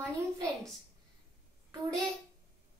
morning friends. Today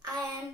I am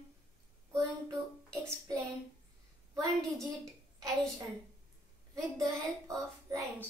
going to explain one digit addition with the help of lines.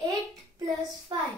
8 plus 5.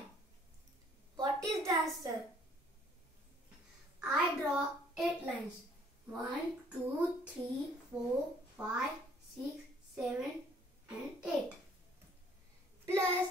What is the answer? I draw 8 lines. 1, 2, 3, 4, 5, 6, 7 and 8. Plus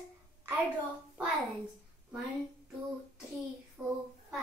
I draw 5 lines. 1, 2, 3, 4, 5.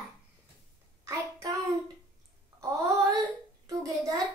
I count all together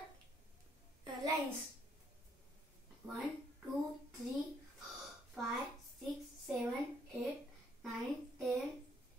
uh, lines. 1, 2, 3, 4, 5, 6, 7, 8, 9, 10,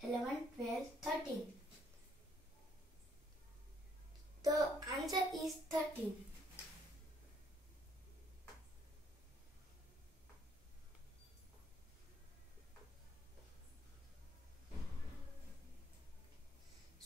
11, 12, 13. The answer is 13.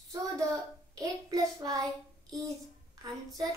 So the 8 plus 5 is answer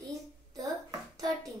is the 13.